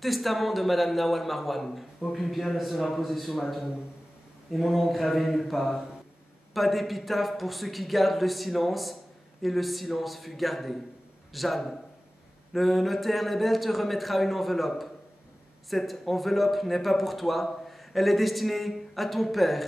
Testament de Madame Nawal Marwan. Aucune pierre ne sera posée sur ma tombe, et mon nom gravé nulle part. Pas d'épitaphe pour ceux qui gardent le silence, et le silence fut gardé. Jeanne, le notaire Lebel te remettra une enveloppe. Cette enveloppe n'est pas pour toi, elle est destinée à ton père,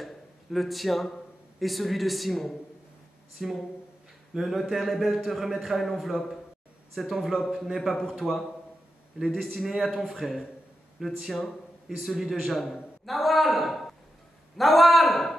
le tien et celui de Simon. Simon, le notaire Lebel te remettra une enveloppe. Cette enveloppe n'est pas pour toi, elle est destinée à ton frère, le tien et celui de Jeanne. Nawal Nawal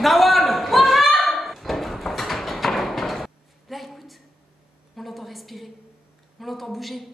Nawal Là, écoute. On l'entend respirer. On l'entend bouger.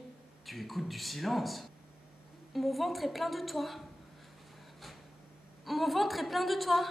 Tu écoutes du silence. Mon ventre est plein de toi. Mon ventre est plein de toi.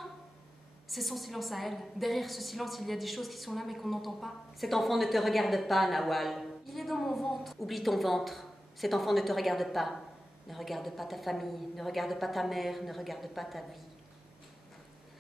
C'est son silence à elle. Derrière ce silence, il y a des choses qui sont là mais qu'on n'entend pas. Cet enfant ne te regarde pas, Nawal. Il est dans mon ventre. Oublie ton ventre. Cet enfant ne te regarde pas. Ne regarde pas ta famille, ne regarde pas ta mère, ne regarde pas ta vie.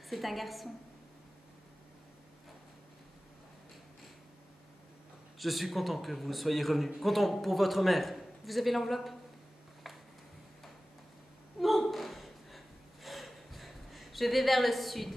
C'est un garçon. Je suis content que vous soyez revenu. Content pour votre mère. Vous avez l'enveloppe? Non Je vais vers le sud.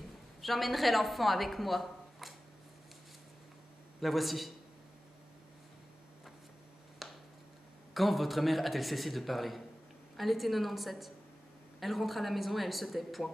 J'emmènerai l'enfant avec moi. La voici. Quand votre mère a-t-elle cessé de parler? À l'été 97. Elle rentre à la maison et elle se tait, point.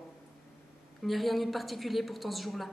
Il n'y a rien eu de particulier pourtant ce jour-là.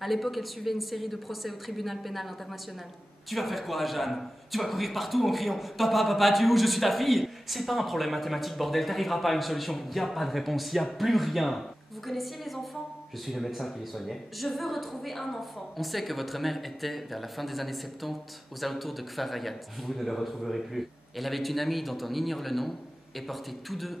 À l'époque, elle suivait une série de procès au tribunal pénal international. Tu vas faire quoi à Jeanne? Tu vas courir partout en criant Papa, papa, tu es où? Je suis ta fille C'est pas un problème mathématique, bordel, t'arriveras pas à une solution. Y a pas de réponse, y a plus rien. Vous connaissiez les enfants? Je suis le médecin qui les soignait. Je veux retrouver un enfant. On sait que votre mère était, vers la fin des années 70, aux alentours de Kfar Hayat. Vous ne le retrouverez plus. Elle avait une amie dont on ignore le nom et portaient tous deux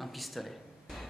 un pistolet.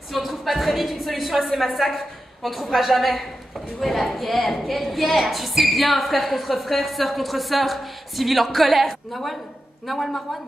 Si on ne trouve pas très vite une solution à ces massacres, on ne trouvera jamais. Où est la guerre? Quelle guerre? Tu sais bien, frère contre frère, sœur contre sœur, civil en colère. Nawal Nawal Marwan?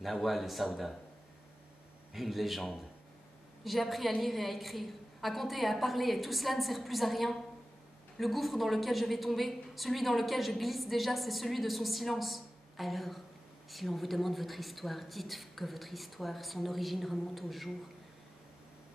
Nawal Saouda. Une légende. J'ai appris à lire et à écrire, à compter et à parler, et tout cela ne sert plus à rien. Le gouffre dans lequel je vais tomber, celui dans lequel je glisse déjà, c'est celui de son silence. Alors, si l'on vous demande votre histoire, dites que votre histoire, son origine remonte au jour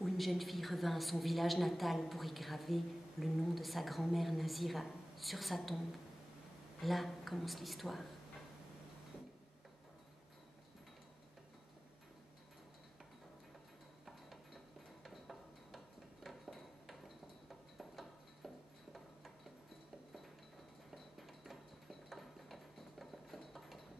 où une jeune fille revint à son village natal pour y graver le nom de sa grand-mère Nazira sur sa tombe. Là commence l'histoire.